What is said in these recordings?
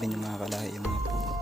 Tignan yung mga kalahi yung mga puno.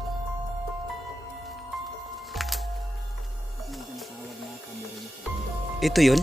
Ito yun?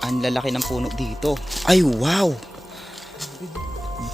Ang lalaki ng puno dito. Ay, wow!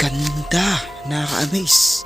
Ganda! Nakaka-amaze.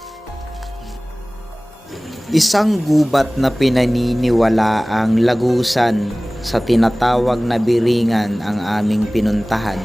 Isang gubat na pinaniniwala ang lagusan sa tinatawag na biringan ang aming pinuntahan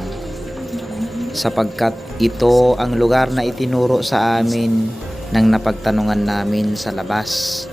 sapagkat ito ang lugar na itinuro sa amin ng napagtanungan namin sa labas.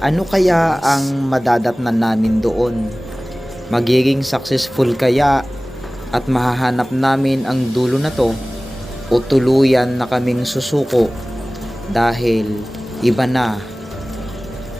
Ano kaya ang madadatnan namin doon? Magiging successful kaya at mahahanap namin ang dulo na to o tuluyan na kaming susuko dahil iba na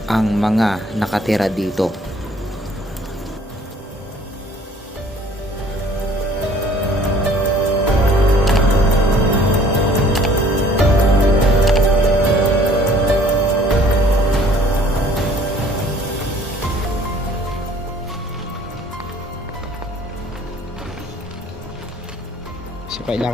ang mga nakatira dito.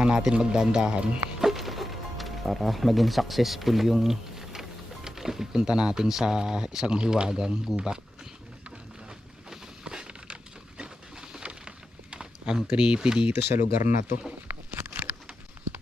Natin magdandahan para maging successful yung pupunta natin sa isang mahiwagang gubat. Ang creepy dito sa lugar na to.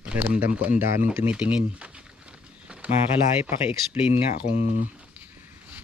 Pakiramdam ko ang daming tumitingin. Mga kalay, paki-explain nga kung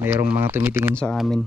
mayroong mga tumitingin sa amin.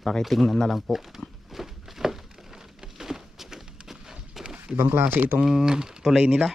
Pakitingnan na lang po. Ibang klase itong tulay nila.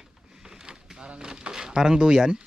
Parang duyan.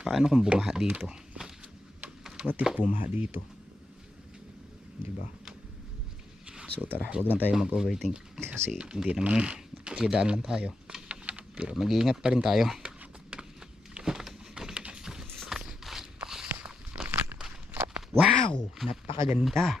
Paano kung bumaha dito? What if bumaha dito? Di ba? So tara, wag lang tayo mag-overthink kasi hindi naman kidaan lang tayo. Pero mag-iingat pa rin tayo. Wow! Napakaganda!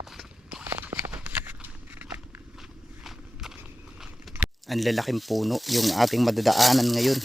Ang lalaking puno yung ating madadaanan ngayon.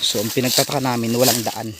So ang pinagtataka namin walang daan.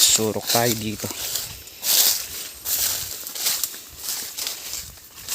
So, surok tayo dito.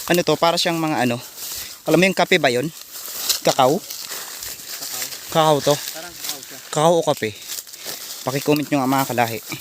Ano to? Para siyang mga ano? Alam mo yung kape ba yun? Kakao. Kakao to? Parang kakao siya. kakao o kape? Pakicomment nyo nga mga kalahi Parang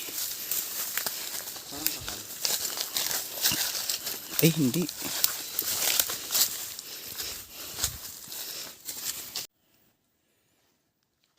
kakao. Eh, hindi.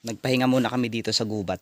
Nagpahinga muna kami dito sa gubat.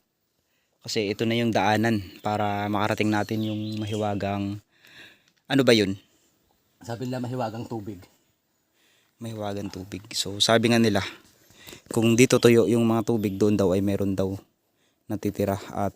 Kasi ito na yung daanan para makarating natin yung mahiwagang... Ano ba yun? Sabi nila mahiwagang tubig. Mahiwagang tubig. So sabi nga nila, kung dito tuyo yung mga tubig doon daw ay meron daw natitira at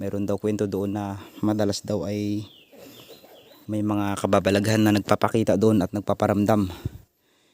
meron daw kwento doon na madalas daw ay may mga kababalaghan na nagpapakita doon at nagpaparamdam.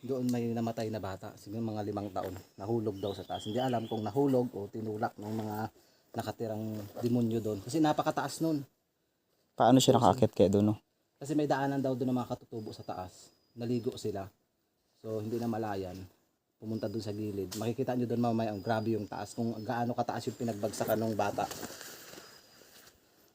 Doon may namatay na bata, siguro mga limang taon. Nahulog daw sa taas. Hindi alam kung nahulog o tinulak ng mga nakatirang demonyo doon. Kasi napakataas nun. Paano siya nakakit kaya doon? No? Kasi may daanan daw doon ng mga katutubo sa taas. Naligo sila. So hindi na malayan. Pumunta doon sa gilid. Makikita nyo doon mamaya ang grabe yung taas. Kung gaano kataas yung pinagbagsakan ng bata.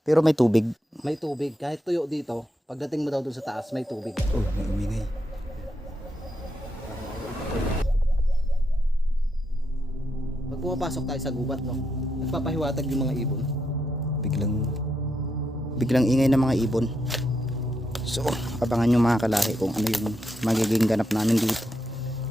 Pero may tubig. May tubig. Kahit tuyo dito, pagdating mo daw doon sa taas, may tubig. Oh, may umingay. Pag pumapasok tayo sa gubat, no, nagpapahiwatag yung mga ibon. Biglang biglang ingay ng mga ibon. So, abangan nyo mga kalahi kung ano yung magiging ganap namin dito.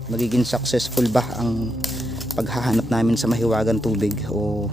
Magiging successful ba ang paghahanap namin sa mahiwagang tubig o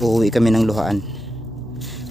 uuwi kami ng luhaan.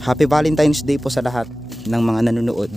Happy Valentine's Day po sa lahat ng mga nanonood.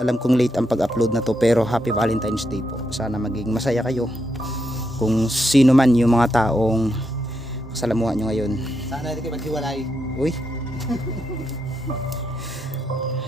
Alam kong late ang pag-upload na to pero Happy Valentine's Day po. Sana maging masaya kayo. Kung sino man yung mga taong kasalamuhan nyo ngayon. Sana hindi kayo maghiwalay. Uy.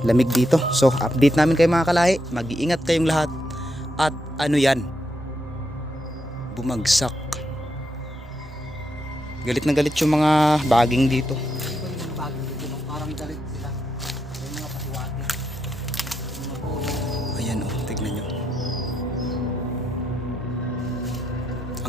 Lamig dito. So, update namin kayo mga kalahi. Mag-iingat kayong lahat. At ano yan? Bumagsak. Galit na galit yung mga baging dito.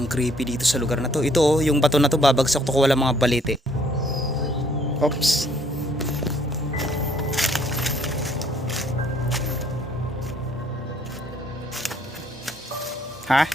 Sobrang creepy dito sa lugar na to. Ito oh, yung bato na to babagsak to ko wala mga balete. Oops. Ha?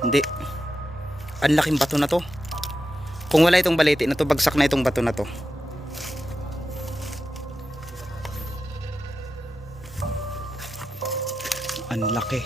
Hindi. Ang laking bato na to. Kung wala itong balete na to, bagsak na itong bato na to. Ang laki.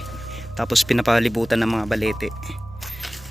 Tapos pinapalibutan ng mga balete.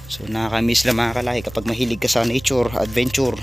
So nakakamiss lang mga kalahi kapag mahilig ka sa nature, adventure.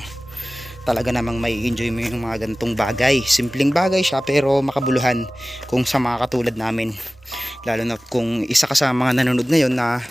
Talaga namang may enjoy mo yung mga ganitong bagay. Simpleng bagay siya pero makabuluhan kung sa mga katulad namin. Lalo na kung isa ka sa mga nanonood ngayon na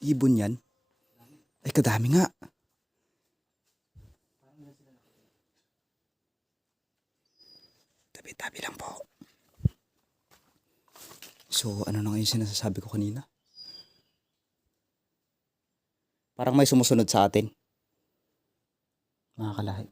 ibon yan. Ay kadami nga. Tabi-tabi lang po. So, ano na ngayon sinasasabi ko kanina? Parang may sumusunod sa atin. Mga kalahi.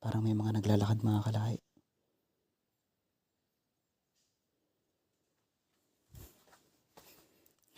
Parang may mga naglalakad mga kalahi.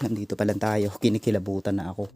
Nandito pa lang tayo. Kinikilabutan na ako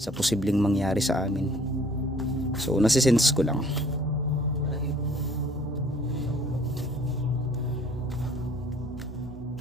sa posibleng mangyari sa amin. So, nasisense ko lang.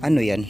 Ano yan?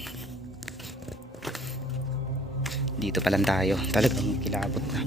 Dito pa lang tayo. Talagang kilabot na.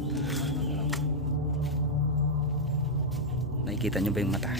Nakikita nyo ba yung mata?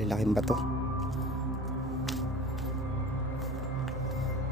Lalaking bato.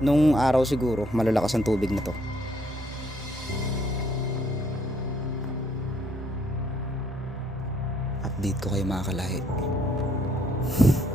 Nung araw siguro, malalakas ang tubig na to. Update ko kayo mga kalahi.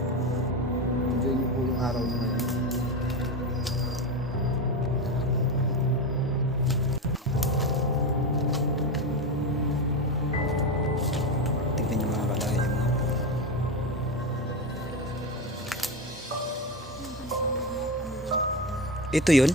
Ito yun?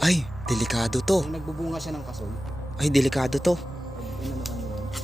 Ay, delikado to. Kung nagbubunga siya ng kasoy, Ay, delikado to.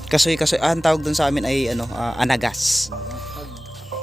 Kasoy, kasoy. Ah, ang tawag dun sa amin ay ano, ah, anagas. pag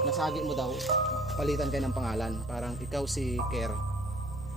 nasagi mo daw, palitan kayo ng pangalan. Parang ikaw si Ker,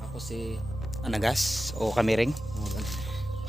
ako si... Anagas o kamiring. Oh, ganun.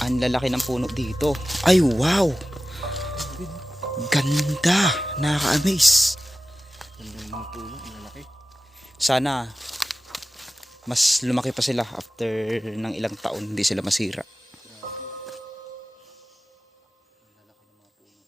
Ang lalaki ng puno dito. Ay, wow! Ganda! Nakaka-amaze. Ganda ng mga puno, ang lalaki. Sana mas lumaki pa sila after ng ilang taon hindi sila masira.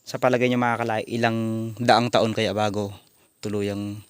Sa palagay niyo mga kalay, ilang daang taon kaya bago tuluyang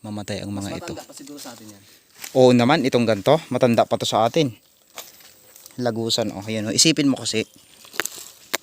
mamatay ang mga Mas ito. pa siguro sa atin yan. Oo naman, itong ganto, matanda pa to sa atin. Lagusan, oh, yan, oh. Isipin mo kasi.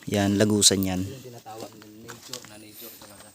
Yan, lagusan yan. Tinatawag ng nature na nature talaga.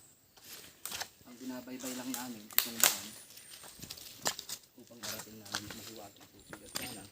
Ang binabaybay lang namin, itong daan, upang marating namin yung mahiwagang tubig. At sana,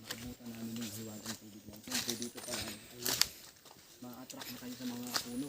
makabutan namin yung mahiwagang tubig lang. Siyempre dito pa lang ay ma-attract na kayo sa mga puno.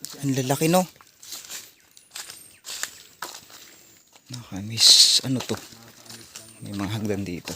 Kasi Ang lalaki, no? Nakamiss. Ano to? May mga hagdan dito.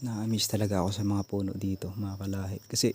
Nakamiss talaga ako sa mga puno dito, mga kalahi. Kasi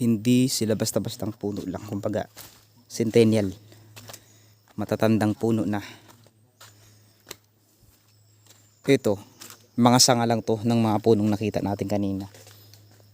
hindi sila basta-bastang puno lang. Kumbaga, centennial. Matatandang puno na. Ito, mga sanga lang to ng mga punong nakita natin kanina.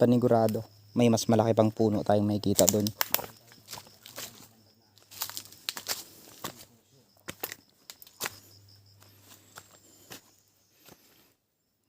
Panigurado, may mas malaki pang puno tayong makikita doon.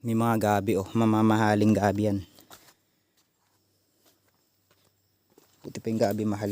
May mga gabi oh, mamamahaling gabi yan. Buti pa yung gabi mahal.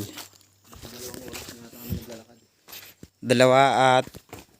Dalawa at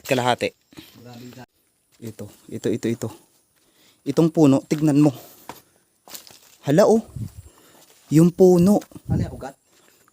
kalahati. Ito, ito, ito, ito. Itong puno, tignan mo. Hala oh. Yung puno, ano yung ugat?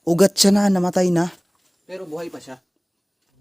ugat siya na, namatay na. Pero buhay pa siya.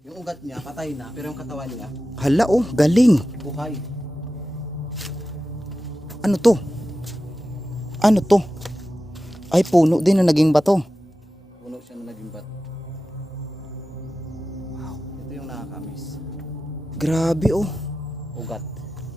Yung ugat niya, patay na. Pero yung katawan niya, Hala oh, galing. buhay. Ano to? Ano to? Ay puno din na naging bato. Puno siya ng naging bat. Grabe oh. Ugat.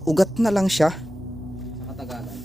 Ugat na lang siya. Sa katagalan.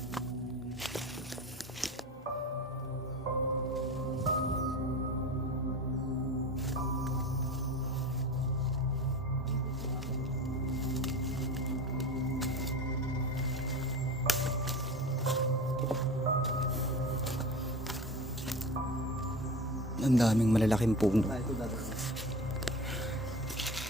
Ang daming malalaking puno. Ito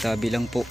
Tabi-tabi lang po.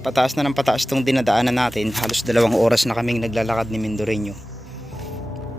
Pataas na ng pataas tong dinadaanan natin. Halos dalawang oras na kaming naglalakad ni Mindoreño.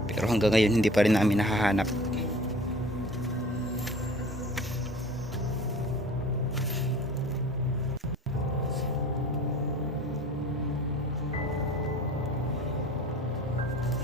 Pero hanggang ngayon hindi pa rin namin nahahanap.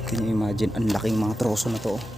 Can you imagine? Ang laking mga troso na to. oh.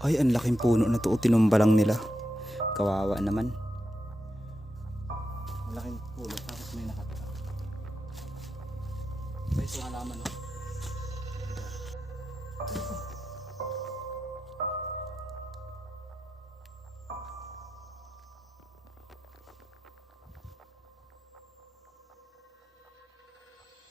Ay, ang laking puno na to. oh. Tinumba lang nila. Kawawa naman. Malaking pulo. Tapos may nakatira. Guys, yung halaman. oh.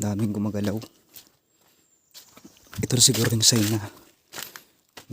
Ang daming gumagalaw. Ito na siguro yung sign na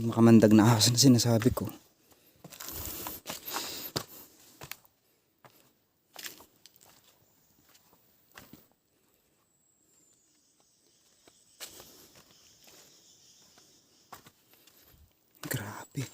makamandag na ahas na sinasabi ko. Grabe.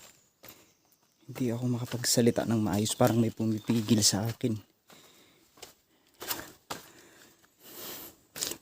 Hindi ako makapagsalita ng maayos. Parang may pumipigil sa akin.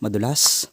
Madulas.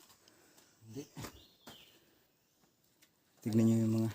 Tignan nyo yung mga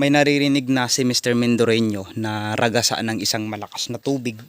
may naririnig na si Mr. Mendoreño na ragasaan ng isang malakas na tubig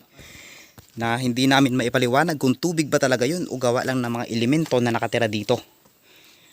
na hindi namin maipaliwanag kung tubig ba talaga yun o gawa lang ng mga elemento na nakatira dito.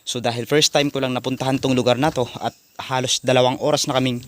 So dahil first time ko lang napuntahan tong lugar na to at halos dalawang oras na kaming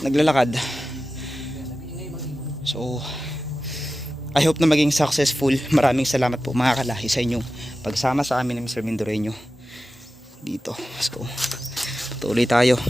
naglalakad. So I hope na maging successful. Maraming salamat po mga kalahi sa inyong pagsama sa amin ni Mr. Mendoreño dito. So tuloy tayo.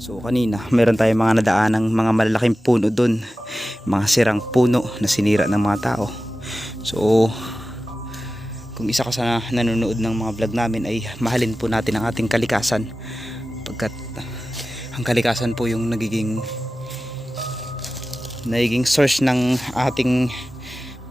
So kanina, meron tayong mga nadaanang mga malalaking puno doon. Mga sirang puno na sinira ng mga tao. So kung isa ka sa nanonood ng mga vlog namin ay mahalin po natin ang ating kalikasan. Pagkat ang kalikasan po yung nagiging nagiging source ng ating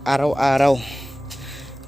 araw-araw.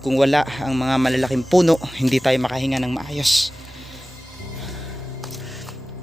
Kung wala ang mga malalaking puno, hindi tayo makahinga ng maayos.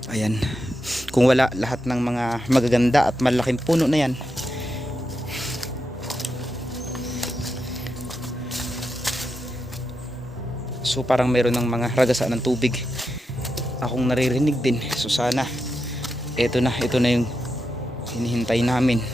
Ayan kung wala lahat ng mga magaganda at malaking puno na yan so parang meron ng mga ragasa ng tubig. Akong naririnig din. So sana eto na ito na yung hinihintay namin.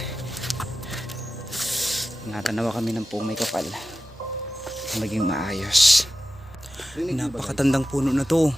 Ingatan nawa kami ng pong may kapal. Maging maayos. Napakatandang puno na to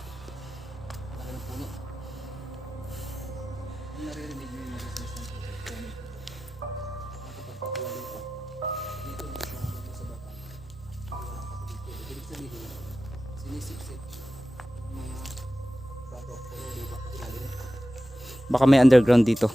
baka may underground dito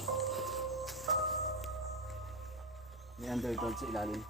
May underground sa ilalim.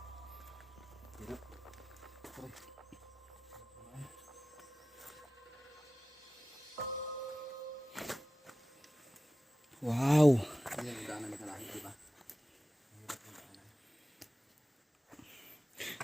Wow?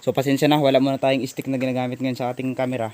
So pasensya na, wala muna tayong stick na ginagamit ngayon sa ating camera.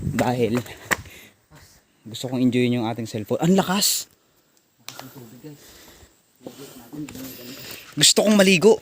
Dahil gusto kong enjoyin yung ating cellphone. Ang! Lakas ng tubig guys. Tubig natin, ganun ganun. Gusto kong maligo.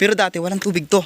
Pero dati walang tubig to.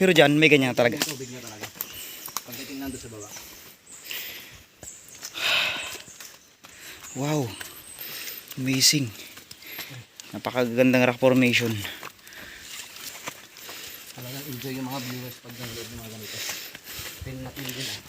Pero dyan may ganyan talaga. Tubig na talaga. Pagdating nando sa baba. Wow. Amazing. Napakagandang rock formation. Talagang enjoy yung mga viewers pag nanonood ng mga ganito. Napili din ah.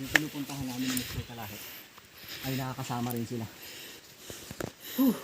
Yung pinupuntahan namin ng Mr. Kalahit ay nakakasama rin sila. Whew.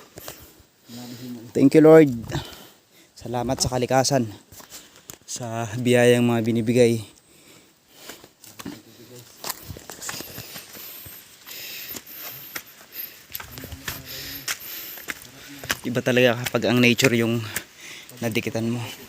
Thank you Lord. Salamat sa kalikasan. Sa biyayang mga binibigay. Iba talaga kapag ang nature yung nadikitan mo.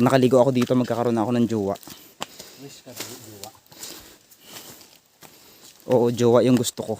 Pag nakaligo ako dito, magkakaroon ako ng jowa. Wish ka duwa. Oo, jowa yung gusto ko.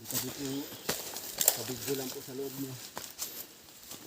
Sabi po, kabidyo lang po sa loob niya.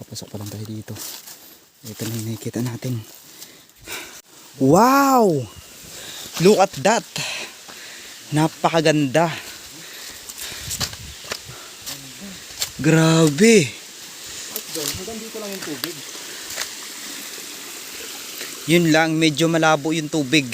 Papasok pa lang tayo dito. Ito na yung nakikita natin. Wow! Look at that! Napakaganda. Grabe! Hanggang dito lang yung tubig. Yun lang, medyo malabo yung tubig.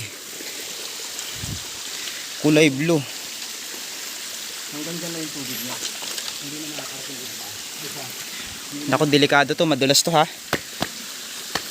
Kulay blue. Hanggang dyan lang yung tubig niya. Hindi na nakakarating dito? Naku, delikado to. Madulas to ha.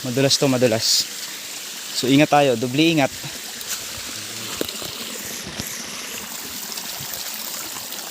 Madulas to, madulas. So ingat tayo. Doble ingat.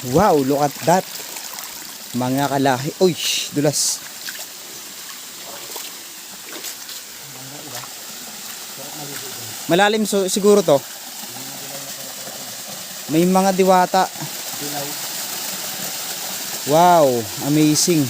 Wow, look at that. Mga kalahi. Uy, dulas. Malalim so, siguro to. May mga diwata. Wow, amazing.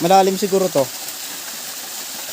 Malalim siguro to.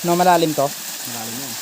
No, malalim to. Malalim yan.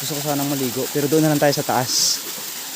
Gusto ko sanang maligo, pero doon na lang tayo sa taas.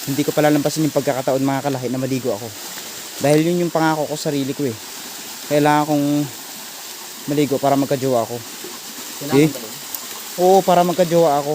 Hindi ko palalampasin yung pagkakataon mga kalahi na maligo ako. Dahil yun yung pangako ko sa sarili ko eh. Kailangan kong maligo para magkajowa ako. Kailangan Eh? Oo, para magkajowa ako.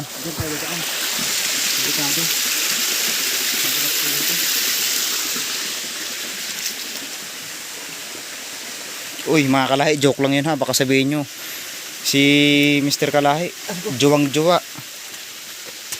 Uy, mga kalahi, joke lang yun ha. Baka sabihin nyo, si Mr. Kalahi, jowang jowa.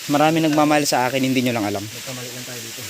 Marami nagmamahal sa akin, hindi nyo lang alam. Magkamali lang tayo dito.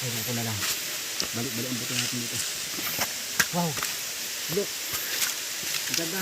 Ayun ko na lang. Balik-balik ang buto natin dito. Wow! Look! Ang ganda.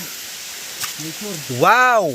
Nature. Wow!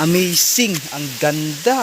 Amazing! Ang ganda!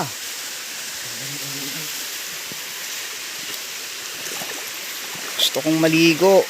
Gusto kong maligo.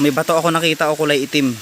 May bato ako nakita o kulay itim.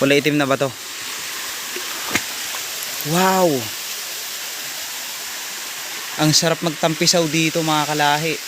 Kulay itim na bato. Wow! Ang sarap magtampisaw dito mga kalahi.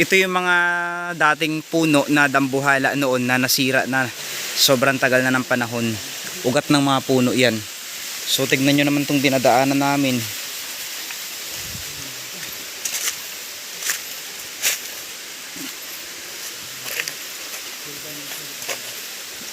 Ito yung mga dating puno na dambuhala noon na nasira na sobrang tagal na ng panahon. Ugat ng mga puno yan. So tignan nyo naman itong dinadaanan namin.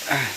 Ah.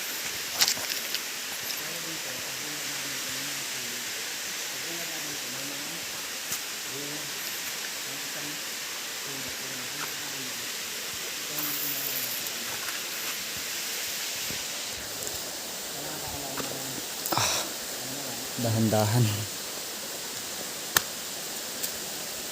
Dahan-dahan.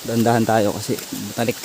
Dahan-dahan tayo kasi butalik.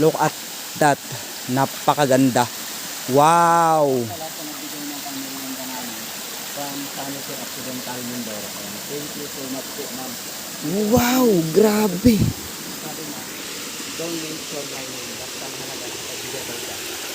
Look at that. Napakaganda. Wow! Wow! Grabe!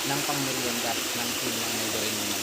Ng pangmerienda ng team ng mo ngayon.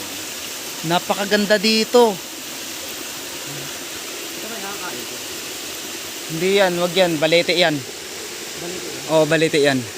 Napakaganda dito. Ito may nakakain ko. Hindi yan, wag yan. Balete yan. Balik ko. Oh, balete yan. Ah,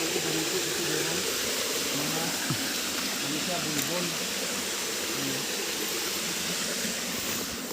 ito balik ko. Ito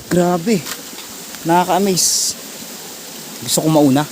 Grabe. Nakaka-amaze. Gusto ko mauna.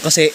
Kasi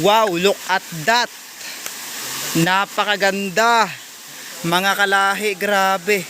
Wow, look at that. Napakaganda. Mga kalahi, grabe.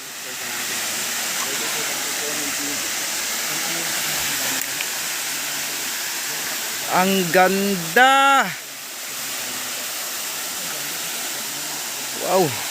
Ang ganda. Wow.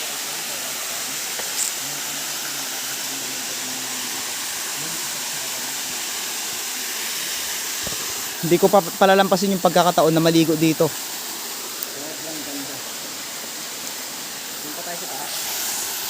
Hindi ko pa palalampasin yung pagkakataon na maligo dito.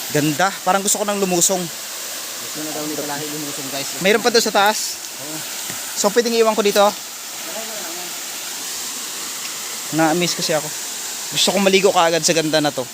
Ganda. Parang gusto ko nang lumusong. Gusto na daw ni Kalahi lumusong guys. Mayroon pa doon sa taas? So pwedeng iwan ko dito? Na-miss kasi ako. Gusto kong maligo kaagad sa ganda na to.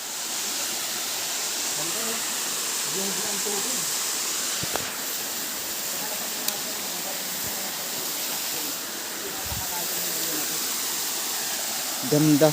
Ganda.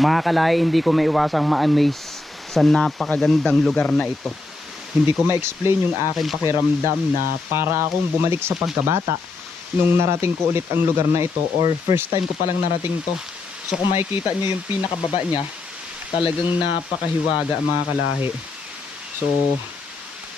Mga kalay, hindi ko maiwasang ma-amaze sa napakagandang lugar na ito. Hindi ko ma-explain yung aking pakiramdam na para akong bumalik sa pagkabata nung narating ko ulit ang lugar na ito or first time ko palang narating to. So kung makikita nyo yung pinakababa niya, talagang napakahiwaga mga kalahi. So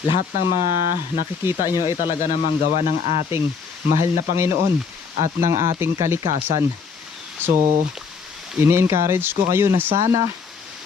lahat ng mga nakikita nyo ay talaga namang gawa ng ating mahal na Panginoon at ng ating kalikasan. So ini-encourage ko kayo na sana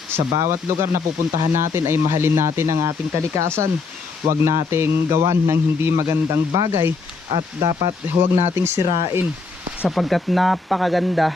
sa bawat lugar na pupuntahan natin ay mahalin natin ang ating kalikasan. Huwag nating gawan ng hindi magandang bagay at dapat huwag nating sirain sapagkat napakaganda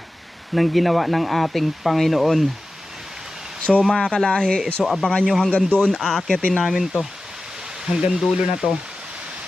ng ginawa ng ating Panginoon. So mga kalahi, so abangan nyo hanggang doon aakyatin namin to. Hanggang dulo na to.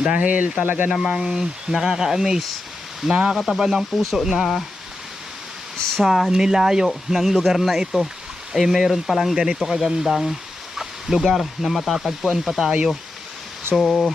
Dahil talaga namang nakaka-amaze. Nakakataba ng puso na sa nilayo ng lugar na ito ay mayroon palang ganito kagandang lugar na matatagpuan pa tayo. So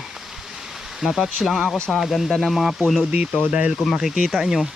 natouch lang ako sa ganda ng mga puno dito dahil kung makikita nyo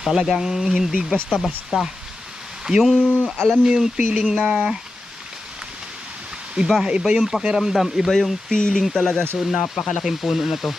talagang hindi basta basta yung alam nyo yung feeling na iba iba yung pakiramdam iba yung feeling talaga. So napakalaking puno na to.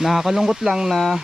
Nakakalungkot lang na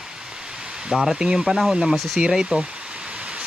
darating yung panahon na masisira ito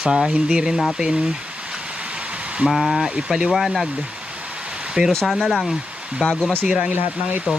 sa hindi rin natin maipaliwanag. Pero sana lang bago masira ang lahat ng ito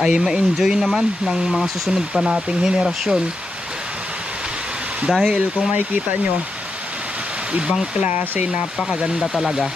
ay ma-enjoy naman ng mga susunod pa nating henerasyon. Dahil kung makikita nyo ibang klase napakaganda talaga.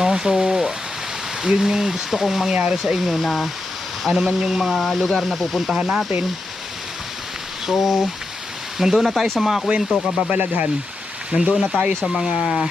No? So yun yung gusto kong mangyari sa inyo na ano man yung mga lugar na pupuntahan natin. So nandoon na tayo sa mga kwento kababalaghan. Nandoon na tayo sa mga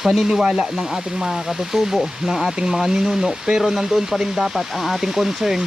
paniniwala ng ating mga katutubo ng ating mga ninuno pero nandoon pa rin dapat ang ating concern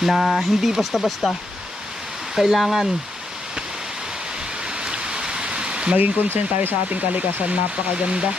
na hindi basta basta kailangan maging concern tayo sa ating kalikasan. Napakaganda.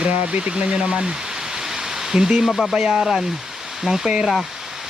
Grabe tignan nyo naman. Hindi mababayaran ng pera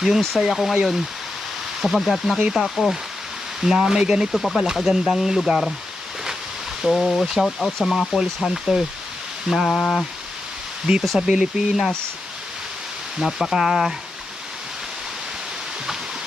yung saya ko ngayon sapagkat nakita ko na may ganito pa pala kagandang lugar. So shout out sa mga police hunter na dito sa Pilipinas napaka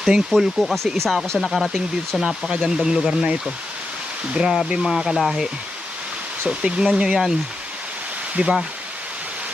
thankful ko kasi isa ako sa nakarating dito sa napakagandang lugar na ito. Grabe mga kalahi. So tignan nyo yan. Di ba?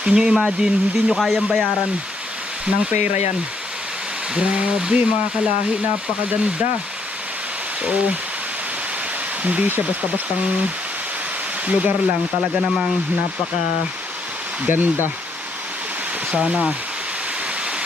Can you imagine? Hindi nyo kayang bayaran ng pera yan. Grabe mga kalahi napakaganda. So hindi siya basta bastang lugar lang. Talaga namang napaka ganda sana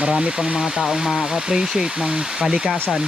marami pang mga taong makaka-appreciate ng kalikasan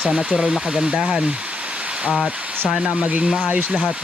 sa natural na kagandahan. At sana maging maayos lahat.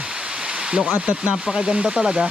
Look at that napakaganda talaga.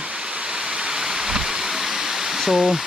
So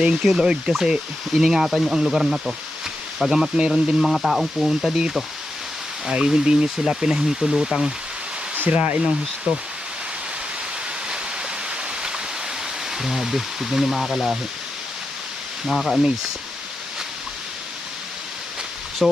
thank you Lord kasi iningatan nyo ang lugar na to. Pagamat mayroon din mga taong pumunta dito ay hindi nyo sila pinahintulutang sirain ng husto. Grabe tignan nyo mga kalahi. Nakaka-amaze. So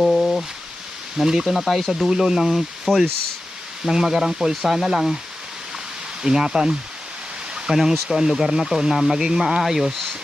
nandito na tayo sa dulo ng falls ng Magarang Falls. Sana lang ingatan panangus ko ang lugar na to na maging maayos.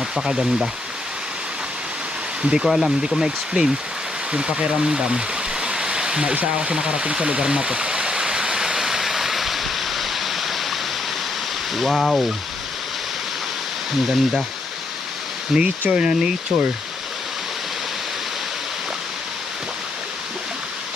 Napakaganda hindi ko alam, hindi ko ma-explain yung pakiramdam na isa ako nakarating sa lugar na to. Wow. Ang ganda. Nature na nature.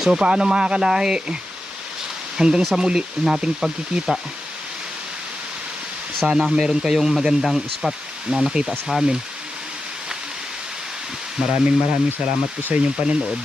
So paano mga kalahi? Hanggang sa muli nating pagkikita. Sana meron kayong magandang spot na nakita sa amin maraming maraming salamat po sa inyong panonood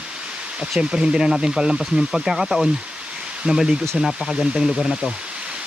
at syempre hindi na natin palampasin yung pagkakataon na maligo sa napakagandang lugar na to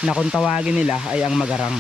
na kung tawagin nila ay ang Magarang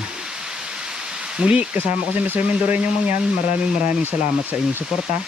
muli kasama ko si Mr. Mendoreño Mangyan maraming maraming salamat sa inyong suporta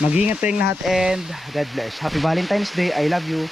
mag-iingat tayong lahat and God bless Happy Valentine's Day I love you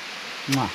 Mwah.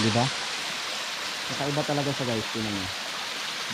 Diba? Kakaiba talaga siya guys, tinan nyo.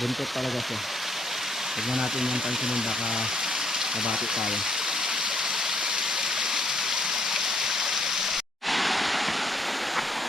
Buntot talaga siya. Tignan natin yung pansinin baka nabati tayo.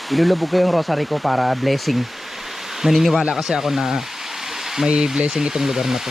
Ilulubog ko yung rosary ko para blessing. Naniniwala kasi ako na may blessing itong lugar na to.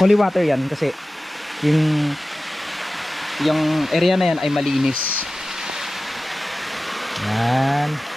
Holy water yan kasi yung yung area na yan ay malinis. Yan.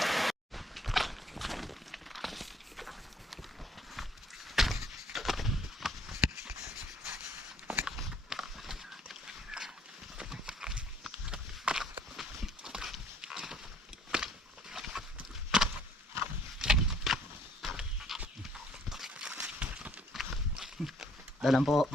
Dalam po.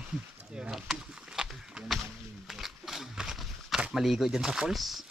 Sarap maligo dyan sa falls.